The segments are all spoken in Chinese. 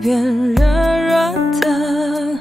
变热热的，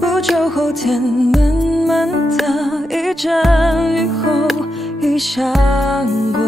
不久后天闷闷的，一阵雨后，一扇过，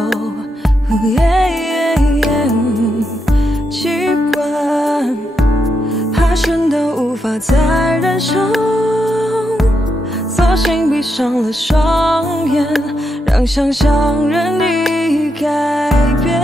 习惯，怕深到无法再忍受，索性闭上了双眼，让想象任意改变，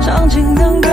场景两个。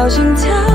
听到心跳，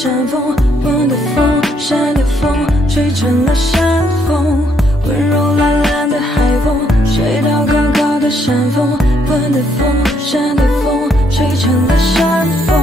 山峰，温的风，山的风，吹成了山风。温柔懒懒的海风，吹到高高的山峰，温的风，山的风，吹成了山风。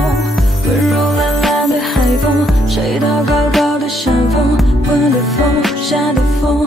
温柔懒懒的海风，吹到高高的山峰，温的风，山的风，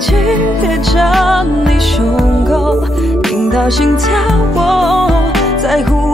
紧贴着你胸口，听到心跳，我在乎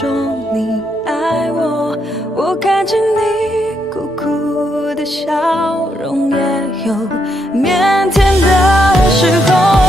说你爱我。我看见你苦苦的笑容，也有腼腆的时候。